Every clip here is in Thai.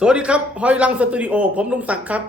สวัสดีครับหอยลังสตูดิโอ ผมลุงศักดิ์ครับ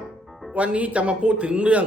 วันนี้จะมาพูดถึงเรื่อง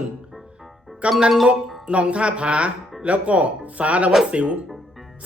กำนันนกหนองท่าผา แล้วก็สารวัตรสิว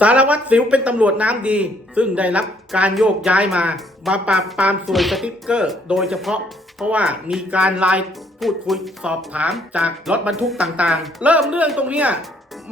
สารวัตรสิวเป็นตำรวจน้ำดี ซึ่งได้รับการโยกย้ายมา มาปราบปรามสวยสติ๊กเกอร์ โดยเฉพาะ เพราะว่ามีการไลน์พูดคุยสอบถามจากรถบรรทุกต่างๆ เริ่มเรื่องตรงเนี้ย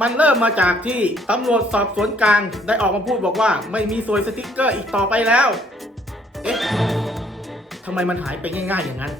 มันเริ่มมาจากที่ตำรวจสอบสวนกลางได้ออกมาพูดบอกว่า ไม่มีสวยสติ๊กเกอร์อีกต่อไปแล้ว เอ๊ะ ทำไมมันหายไปง่ายๆอย่างนั้น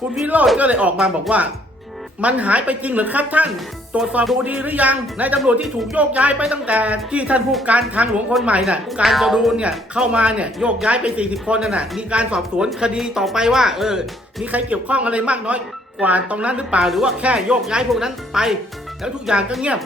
คุณวิโรจน์ก็เลยออกมาบอกว่า มันหายไปจริงหรือครับท่าน ตรวจสอบดูดีหรือยังนายตำรวจที่ถูกโยกย้ายไปตั้งแต่ ที่ท่านผู้การทางหลวงคนใหม่น่ะผู้การจะดูเนี่ยเข้ามาเนี่ยโยกย้ายไป 40 คนนั่นน่ะมีการสอบสวนคดีต่อไปว่า เออ มีใครเกี่ยวข้องอะไรมากน้อยกว่าตรงนั้นหรือเปล่าหรือว่าแค่โยกย้ายพวกนั้นไป แล้วทุกอย่างก็เงียบ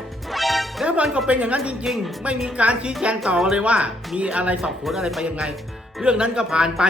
แล้วมันก็เป็นอย่างนั้นจริง ๆ ไม่มีการชี้แจงต่อเลยว่า มีอะไรสอบสวนอะไรไปยังไง เรื่องนั้นก็ผ่านไป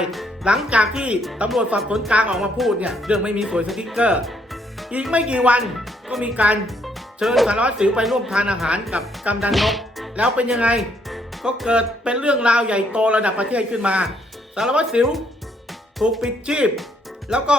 หลังจากที่ตำรวจสอบสวนกลางออกมาพูดเนี่ยเรื่องไม่มีสวยสติ๊กเกอร์ อีกไม่กี่วันก็มีการเชิญสารวัตรสิวไปร่วมทานอาหารกับกำดันนก แล้วเป็นยังไง ก็เกิดเป็นเรื่องราวใหญ่โตระดับประเทศขึ้นมา สารวัตรสิวถูกปิดชีพ แล้วก็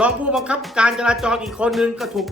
รองผู้บังคับการจราจรอีกคนนึงก็ถูก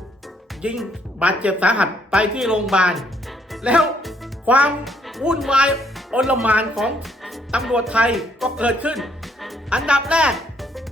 ยิงบาดเจ็บสาหัสไปที่โรงพยาบาล แล้วความวุ่นวายอลมานของ ตำรวจไทยก็เกิดขึ้น อันดับแรก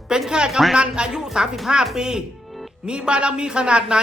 เป็นแค่กำนันอายุ 35 ปี มีบารมีขนาดไหน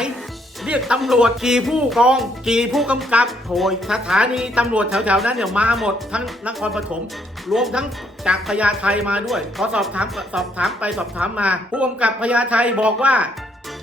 เรียกตำรวจกี่ผู้กอง กี่ผู้กำกับโถยสถานีตำรวจแถวๆนั้นเนี่ยมาหมดทั้งนครปฐมรวมทั้งจากพญาไทมาด้วยพอสอบถามสอบถามไปสอบถามมา ผู้กำกับพญาไทบอกว่า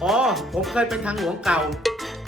อ๋อผมเคยเป็นทางหลวงเก่า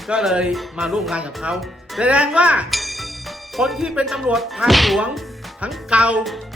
ก็เลยมาร่วมงานกับเขาแสดงว่าคนที่เป็นตำรวจทางหลวง ทั้งเก่า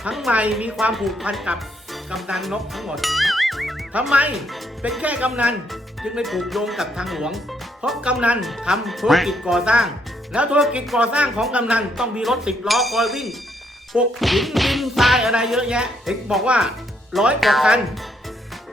ทั้งใหม่มีความผูกพันกับกำนันนกทั้งหมดทำไมเป็นแค่กำนันจึงไม่ผูกโยงกับทางหลวง เพราะกำนันทำธุรกิจก่อสร้าง แล้วธุรกิจก่อสร้างของกำนันต้องมีรถสิบล้อคอยวิ่งพวกหินดินทรายอะไรเยอะแยะเห็นบอกว่าร้อยกว่าคัน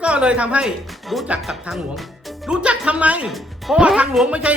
ก็เลยทำให้รู้จักกับทางหลวง รู้จักทำไม เพราะว่าทางหลวงไม่ใช่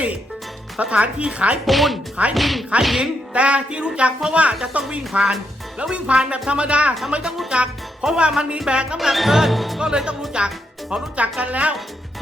สถานที่ขายปูน ขายดิน ขายหิน แต่ที่รู้จักเพราะว่าจะต้องวิ่งผ่าน แล้ววิ่งผ่านแบบธรรมดาทำไมต้องรู้จัก เพราะว่ามันมีแบกน้ำหนักเกิน ก็เลยต้องรู้จัก พอรู้จักกันแล้ว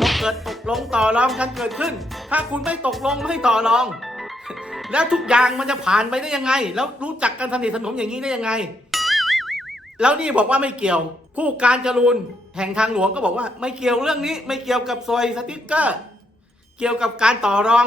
ก็เกิดตกลงต่อรองกันเกิดขึ้น ถ้าคุณไม่ตกลงไม่ต่อรอง แล้วทุกอย่างมันจะผ่านไปได้ยังไง แล้วรู้จักกันสนิทสนมอย่างนี้ได้ยังไง แล้วนี่บอกว่าไม่เกี่ยว ผู้การจรูนแห่งทางหลวงก็บอกว่า ไม่เกี่ยวเรื่องนี้ ไม่เกี่ยวกับซอยสติ๊กเกอร์ เกี่ยวกับการต่อรอง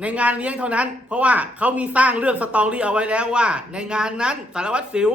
ในงานเลี้ยงเท่านั้น เพราะว่าเขามีสร้างเรื่องสตอรี่เอาไว้แล้วว่า ในงานนั้นสารวัตรสิว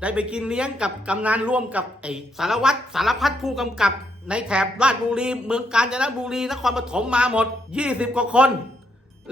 ได้ไปกินเลี้ยงกับกำนันร่วมกับไอสารวัตรสารพัดผู้กำกับ ในแถบราชบุรีเมืองกาญจนบุรีนครปฐมมาหมด 20 กว่าคน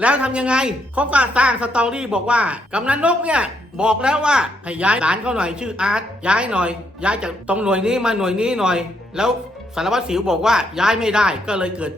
แล้วทำยังไงเขาก็สร้างสตอรี่บอกว่ากำนันนกเนี่ยบอกแล้วว่าให้ย้ายหลานเขาหน่อยชื่ออาร์ตย้ายหน่อย ย้ายจากตรงหน่วยนี้มาหน่วยนี้หน่อย แล้วสารวัตรสิวบอกว่าย้ายไม่ได้ก็เลยเกิด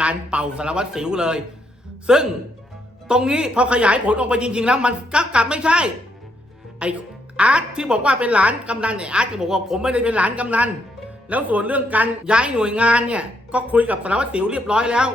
การเป่าสารวัตรสิวเลย ซึ่งตรงนี้พอขยายผลออกไปจริง ๆ แล้วมันก็กลับไม่ใช่ ไออาร์ตที่บอกว่าเป็นหลานกำนันเนี่ยอาร์ตจะบอกว่าผมไม่ได้เป็นหลานกำนันแล้วส่วนเรื่องการย้ายหน่วยงานเนี่ยก็คุยกับสารวัตรสิวเรียบร้อยแล้ว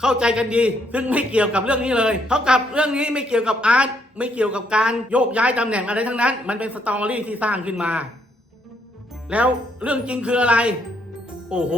เข้าใจกันดี ซึ่งไม่เกี่ยวกับเรื่องนี้เลยเท่ากับเรื่องนี้ไม่เกี่ยวกับอาร์ตไม่เกี่ยวกับการโยกย้ายตำแหน่งอะไรทั้งนั้น มันเป็นสตอรี่ที่สร้างขึ้นมา แล้วเรื่องจริงคืออะไร โอ้โห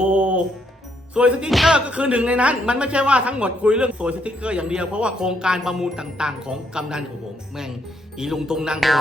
สวยสติ๊กเกอร์ก็คือหนึ่งในนั้น มันไม่ใช่ว่าทั้งหมดคุยเรื่องสวยสติ๊กเกอร์อย่างเดียว เพราะว่าโครงการประมูลต่างๆ ของกำนันโอ้โหแม่งอีลุงตุงนางเลย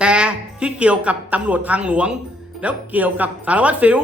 แต่ที่เกี่ยวกับตำรวจทางหลวง แล้วเกี่ยวกับสารวัตรสิว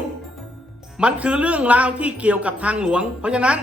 มันคือเรื่องราวที่เกี่ยวกับทางหลวง เพราะฉะนั้น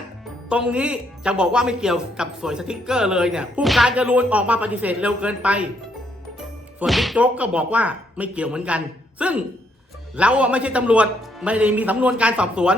ตรงนี้จะบอกว่าไม่เกี่ยวกับสวยสติ๊กเกอร์เลยเนี่ยผู้การจะรูนออกมาปฏิเสธเร็วเกินไป ส่วนบิ๊กโจ๊กก็บอกว่าไม่เกี่ยวเหมือนกัน ซึ่งเราไม่ใช่ตำรวจไม่ได้มีสำนวนการสอบสวน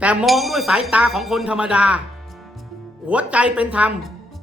แต่มองด้วยสายตาของคนธรรมดา หัวใจเป็นธรรม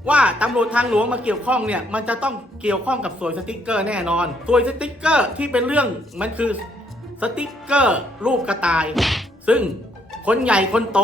ว่าตำรวจทางหลวงมาเกี่ยวข้องเนี่ย มันจะต้องเกี่ยวข้องกับสวยสติ๊กเกอร์แน่นอนสวยสติ๊กเกอร์ที่เป็นเรื่องมันคือสติ๊กเกอร์รูปกระต่าย ซึ่งคนใหญ่คนโต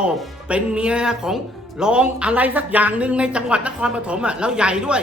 เป็นเมียของรองอะไรสักอย่างหนึ่งในจังหวัดนครปฐมอะแล้วใหญ่ด้วย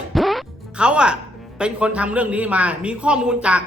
เขาอะเป็นคนทำเรื่องนี้มา มีข้อมูลจาก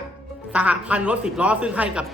สหพันธ์รถสิบล้อซึ่งให้กับ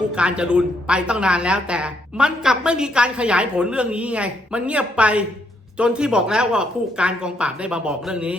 ผู้การจรุนไปตั้งนานแล้วแต่ มันกลับไม่มีการขยายผลเรื่องนี้ไง มันเงียบไปจนที่บอกแล้วว่าผู้การกองปราบได้มาบอกเรื่องนี้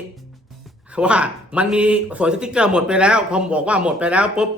ว่ามันมีสวยสติกเกอร์หมดไปแล้วพอบอกว่าหมดไปแล้วปุ๊บ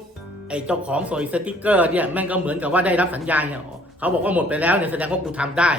ไอ้เจ้าของสวยสติกเกอร์เนี่ยแม่งก็เหมือนกับว่าได้รับสัญญาณเนี่ยเขาบอกว่าหมดไปแล้วเนี่ยแสดงว่ากูทำได้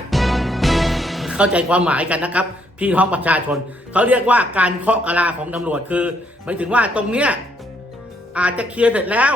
เข้าใจความหมายกันนะครับ พี่น้องประชาชนเขาเรียกว่าการเคาะกะลาของตำรวจคือหมายถึงว่าตรงเนี้ยอาจจะเคลียร์เสร็จแล้ว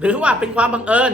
หรือว่าเป็นความบังเอิญ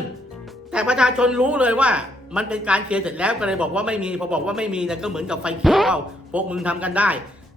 แต่ประชาชนรู้เลยว่า มันเป็นการเคลียร์เสร็จแล้วก็เลยบอกว่าไม่มีพอบอกว่าไม่มีเนี่ยก็เหมือนกับไฟเขียวเอาพวกมึงทำกันได้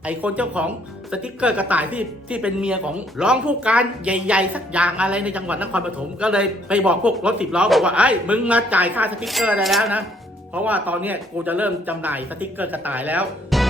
ไอคนเจ้าของสติกเกอร์กระต่ายที่ที่เป็นเมียของรองผู้การใหญ่ ๆ สักอย่างอะไรในจังหวัดนครปฐมก็เลยไปบอกพวกรถสิบล้อบอกว่าไอ้มึงมาจ่ายค่าสติกเกอร์ได้แล้วนะเพราะว่าตอนเนี้กูจะเริ่มจำหน่ายสติกเกอร์กระต่ายแล้ว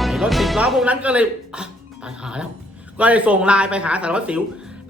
ไอ้รถสิบล้อพวกนั้นก็เลยอะปัญหาแล้วก็เลยส่งไลน์ไปหาสารวัตรสิว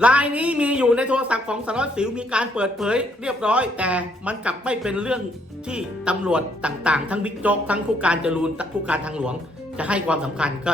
ลน์นี้มีอยู่ในโทรศัพท์ของสารวัตรสิวมีการเปิดเผยเรียบร้อย แต่มันกลับไม่เป็นเรื่องที่ตำรวจต่างๆ ทั้งบิ๊กโจ๊กทั้งผู้การจรูนผู้การทางหลวง จะให้ความสำคัญก็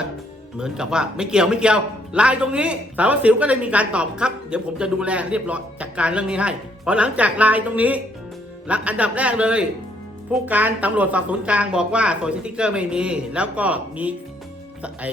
เหมือนกับว่าไม่เกี่ยวไม่เกี่ยวลน์ตรงนี้สารวัตรสิวก็เลยมีการตอบครับ เดี๋ยวผมจะดูแลเรียบร้อยจัดการเรื่องนี้ให้พอหลังจากลน์ตรงนี้หลังอันดับแรกเลย ผู้การตำรวจสอบสวนกลางบอกว่าสวยสติ๊กเกอร์ไม่มี แล้วก็มีไอ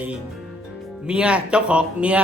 เมียเจ้าของเมีย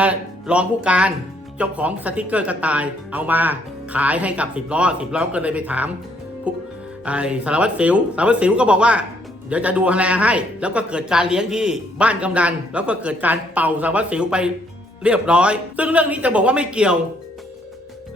รองผู้การ เจ้าของสติ๊กเกอร์กระต่ายเอามาขายให้กับสิบล้อสิบล้อก็เลยไปถามผู้ไอสารวัตรสิวสารวัตรสิวก็บอกว่า เดี๋ยวจะดูแลให้ แล้วก็เกิดการเลี้ยงที่บ้านกำนันแล้วก็เกิดการเป่าสารวัตรสิวไปเรียบร้อย ซึ่งเรื่องนี้จะบอกว่าไม่เกี่ยว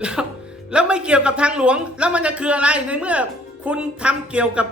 แล้วแล้วไม่เกี่ยวกับทางหลวง แล้วมันจะคืออะไรในเมื่อคุณทำเกี่ยวกับ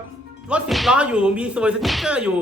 รถสิบล้ออยู่มีสวยสติ๊กเกอร์อยู่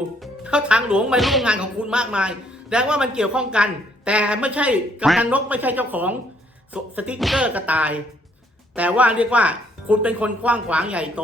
แล้วทางหลวงมาร่วมงานของคุณมากมาย แสดงว่ามันเกี่ยวข้องกัน แต่ไม่ใช่กำนันนกไม่ใช่เจ้าของสสติ๊กเกอร์กระต่าย แต่ว่าเรียกว่าคุณเป็นคนกว้างขวางใหญ่โต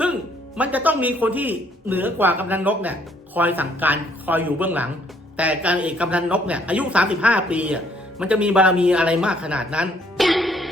ซึ่งมันจะต้องมีคนที่เหนือกว่ากำนันนกเนี่ยคอยสั่งการคอยอยู่เบื้องหลัง แต่การเอกกำนันนกเนี่ยอายุ 35 ปีอะมันจะมีบารมีอะไรมากขนาดนั้น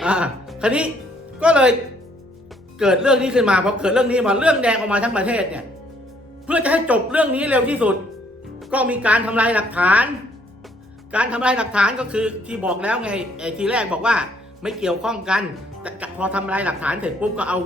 อ่าคราวนี้ก็เลยเกิดเรื่องนี้ขึ้นมาพอเกิดเรื่องนี้มาเรื่องแดงออกมาทั้งประเทศเนี่ย เพื่อจะให้จบเรื่องนี้เร็วที่สุด ก็มีการทำลายหลักฐาน การทำลายหลักฐานก็คือที่บอกแล้วไงไอ้ทีแรกบอกว่าไม่เกี่ยวข้องกัน แต่พอทำลายหลักฐานเสร็จปุ๊บก็เอา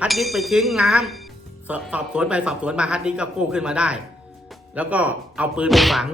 ฮัดดิสไปทิ้งน้ำสอบสอบสวนไปสอบสวนมาฮัดดิสก์ก็กู้ขึ้นมาได้ แล้วก็เอาปืนไปฝัง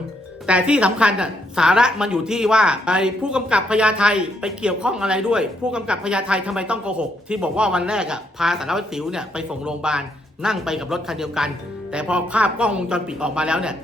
แต่ที่สำคัญอะสาระมันอยู่ที่ว่าไอ้ผู้กำกับพญาไทไปเกี่ยวข้องอะไรด้วย ผู้กำกับพญาไททำไมต้องโกหก ที่บอกว่าวันแรกอะพาสารวัตรสิวเนี่ยไปส่งโรงพยาบาลนั่งไปกับรถคันเดียวกัน แต่พอภาพกล้องวงจรปิดออกมาแล้วเนี่ย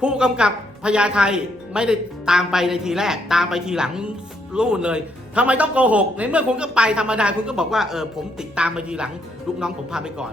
ผู้กำกับพญาไทไม่ได้ตามไปในทีแรก ตามไปทีหลังรูดเลยทำไมต้องโกหก ในเมื่อคุณก็ไปธรรมดาคุณก็บอกว่าเออผมติดตามไปทีหลังลูกน้องผมพาไปก่อน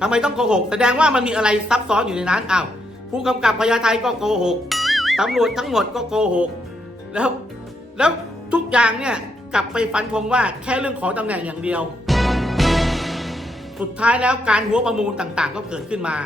ทำไมต้องโกหก แสดงว่ามันมีอะไรซับซ้อนอยู่ในนั้นอ้าวผู้กำกับพญาไทก็โกหกตำรวจทั้งหมดก็โกหก แล้วแล้วทุกอย่างเนี่ยกลับไปฟันธงว่าแค่เรื่องขอตำแหน่งอย่างเดียว สุดท้ายแล้วการหัวประมูลต่างๆ ก็เกิดขึ้นมา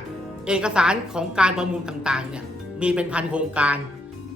เอกสารของการประมูลต่างๆเนี่ย มีเป็นพันโครงการ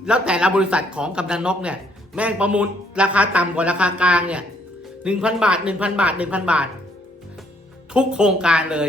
แล้วแต่ละบริษัทของกำนันนกเนี่ยแม่งประมูลราคาต่ำกว่าราคากลางเนี่ยหนึ่งพันบาทหนึ่งพันบาทหนึ่งพันบาท ทุกโครงการเลย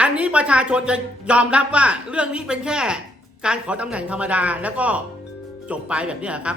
อันนี้ประชาชนจะยอมรับว่าเรื่องนี้เป็นแค่การขอตำแหน่งธรรมดาแล้วก็จบไปแบบนี้ครับ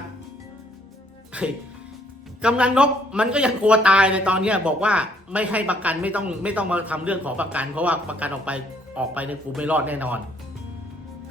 กำนันนกมันก็ยังกลัวตายเลยตอนนี้บอกว่าไม่ให้ประกันไม่ต้องไม่ต้องมาทำเรื่องขอประกัน เพราะว่าประกันออกไปออกไปในกูไม่รอดแน่นอน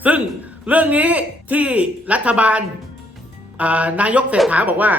ซึ่งเรื่องนี้ที่รัฐบาลนายกเศรษฐาบอกว่า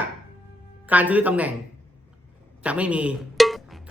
การซื้อตำแหน่ง จะไม่มี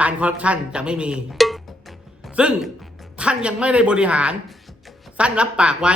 การคอร์รัปชันจะไม่มี ซึ่งท่านยังไม่ได้บริหารสั้นรับปากไว้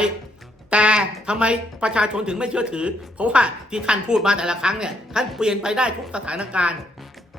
แต่ทำไมประชาชนถึงไม่เชื่อถือ เพราะว่าที่ท่านพูดมาแต่ละครั้งเนี่ยท่านเปลี่ยนไปได้ทุกสถานการณ์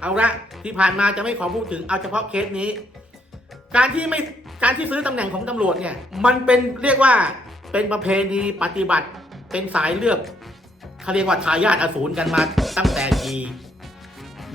เอาละที่ผ่านมาจะไม่ขอพูดถึงเอาเฉพาะเคสนี้ การที่ไม่การที่ซื้อตำแหน่งของตำรวจเนี่ยมันเป็นเรียกว่า เป็นประเพณีปฏิบัติ เป็นสายเลือดเขาเรียกว่าทายาทอสูรกันมาตั้งแต่ที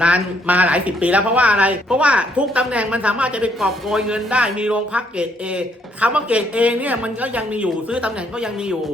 นานมาหลายสิบปีแล้วเพราะว่าอะไร เพราะว่าทุกตำแหน่งมันสามารถจะไปกอบโกยเงินได้มีโรงพักเกรดเอคำว่าเกรดเอเนี่ยมันก็ยังมีอยู่ซื้อตำแหน่งก็ยังมีอยู่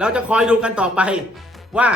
เราจะคอยดูกันต่อไปว่า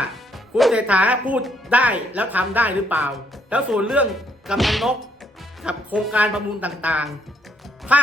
คุณเศรษฐาพูดได้แล้วทำได้หรือเปล่า แล้วส่วนเรื่องกำนันนกกับโครงการประมูลต่างๆ ถ้า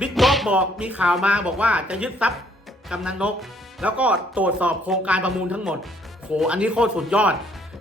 บิ๊กโจ๊กบอกมีข่าวมาบอกว่าจะยึดทรัพย์ กำนันนก แล้วก็ตรวจสอบโครงการประมูลทั้งหมดโหอันนี้โคตรสุดยอด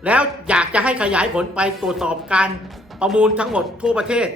แล้วอยากจะให้ขยายผลไปตรวจสอบการประมูลทั้งหมดทั่วประเทศ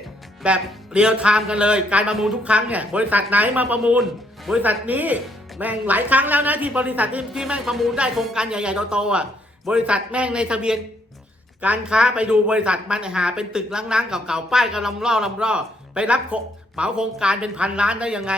แบบเรียลไทม์กันเลย การประมูลทุกครั้งเนี่ยบริษัทไหนมาประมูล บริษัทนี้แม่งหลายครั้งแล้วนะที่บริษัทที่ที่แม่งประมูลได้โครงการใหญ่ๆโตๆอะบริษัทแม่งในทะเบียน การค้าไปดูบริษัทมันหาเป็นตึกล้างๆเก่าๆป้ายกระลำล่อลำล่อไปรับเหมาโครงการเป็นพันล้านได้ยังไง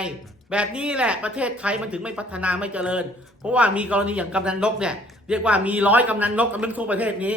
แบบนี้แหละประเทศไทยมันถึงไม่พัฒนาไม่เจริญ เพราะว่ามีกรณีอย่างกำนันนกเนี่ยเรียกว่ามีร้อยกำนันนกกันทั่วประเทศนี้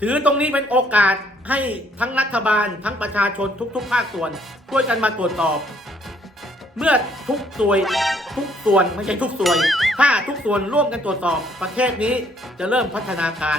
ถือตรงนี้เป็นโอกาสให้ทั้งรัฐบาล ทั้งประชาชนทุก ๆ ภาคส่วนช่วยกันมาตรวจสอบ เมื่อทุกส่วนทุกส่วนไม่ใช่ทุกส่วนถ้าทุกส่วนร่วมกันตรวจสอบประเทศนี้จะเริ่มพัฒนาการ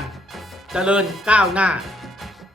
เจริญก้าวหน้า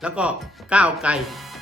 แล้วก็ก้าวไกล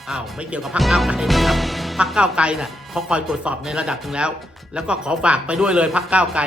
อ้าวไม่เกี่ยวกับพรรคก้าวไกลนะครับ พรรคก้าไกลน่ะเขาคอยตรวจสอบในระดับหนึงแล้ว แล้วก็ขอฝากไปด้วยเลยพรรคก้าไกล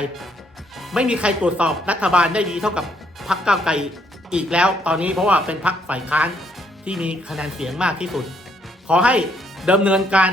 ไม่มีใครตรวจสอบรัฐบาลได้ดีเท่ากับพรรคก้าไกลอีกแล้ว ตอนนี้เพราะว่าเป็นพรรคฝ่ายค้านที่มีคะแนนเสียงมากที่สุด ขอให้ดำเนินการ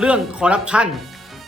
เรื่องคอร์รัปชัน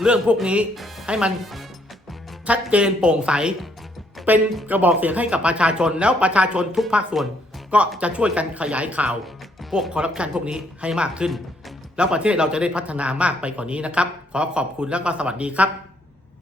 เรื่องพวกนี้ให้มันชัดเจนโปร่งใส เป็นกระบอกเสียงให้กับประชาชน แล้วประชาชนทุกภาคส่วนก็จะช่วยกันขยายข่าว พวกคอร์รัปชันพวกนี้ให้มากขึ้น แล้วประเทศเราจะได้พัฒนามากไปกว่านี้นะครับ ขอขอบคุณแล้วก็สวัสดีครับ